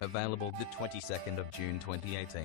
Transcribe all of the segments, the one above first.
Available the 22nd of June 2018.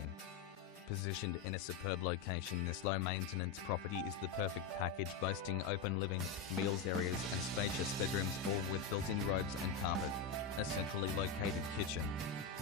Positioned in a superb location this low-maintenance property is the perfect package boasting open living, meals areas and spacious bedrooms all with built-in robes and carpet. A centrally located kitchen.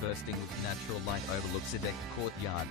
Bursting with natural light overlooks a deck courtyard.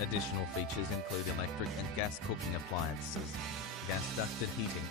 Additional features include electric and gas cooking appliances, gas ducted heating,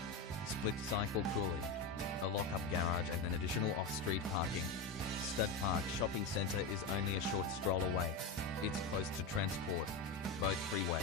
split cycle cooling, a lock-up garage and an additional off-street parking. Stud Park Shopping Centre is only a short stroll away. It's close to transport, both freeways,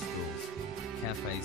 schools, cafes,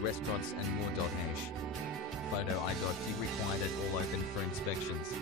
restaurants and more. Photo ID required at all open for inspections.